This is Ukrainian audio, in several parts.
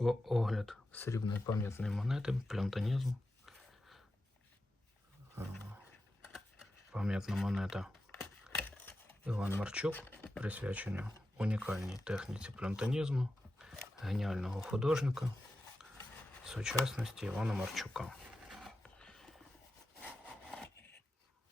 Огляд срібної пам'ятної монети, плянтонізм. Е, Пам'ятна монета Іван Марчук, присвячена унікальній техніці плянтонізму, геніального художника, сучасності Івана Марчука.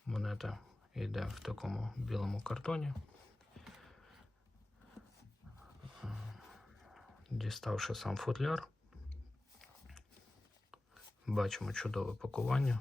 Монета йде в такому білому картоні. Діставши сам футляр, бачимо чудове пакування.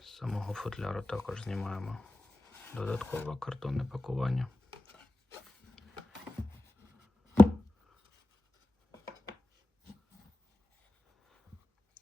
З самого футляра також знімаємо додаткове картонне пакування.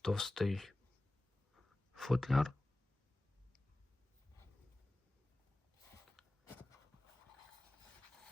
Товстий футляр.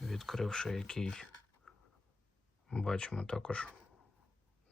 Відкривши який бачимо також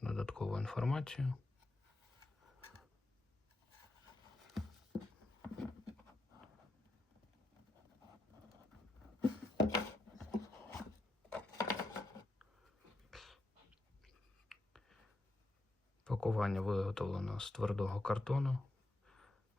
додаткову інформацію. Пакування виготовлено з твердого картону,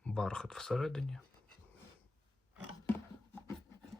бархат всередині.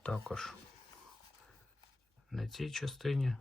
Також на цій частині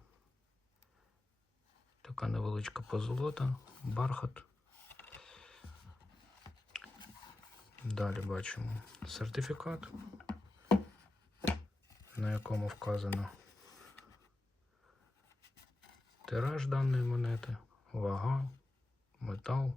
така невеличка позолота, бархат. Далі бачимо сертифікат, на якому вказано тираж даної монети, вага, метал.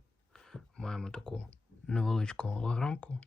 Маємо таку невеличку голограмку.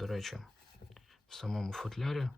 До речі, в самому футлярі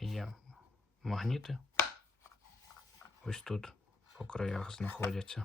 є магніти. Ось тут по краях знаходяться.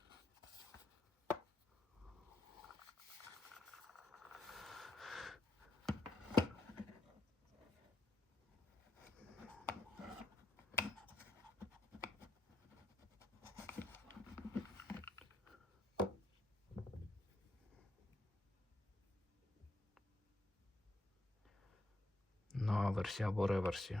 на аверсі або реверсі.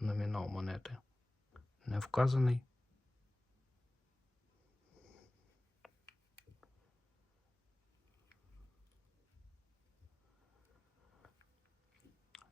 Номінал монети не вказаний.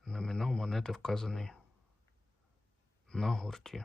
Номінал монети вказаний на гурті.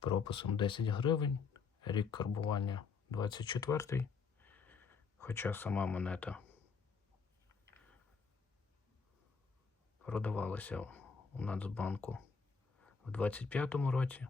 Прописом 10 гривень, рік карбування 24, хоча сама монета продавалася у Нацбанку в 25-му році.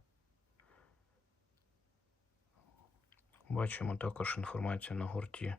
Бачимо також інформацію на гурті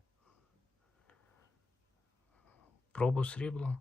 пробу срібла,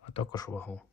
а також вагу.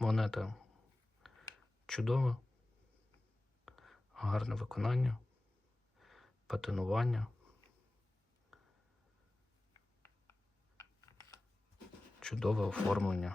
Монета. Чудова, гарне виконання, патинування, чудове оформлення.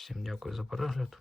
Всім дякую за перегляд.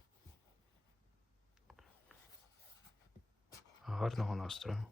Гарного настрою.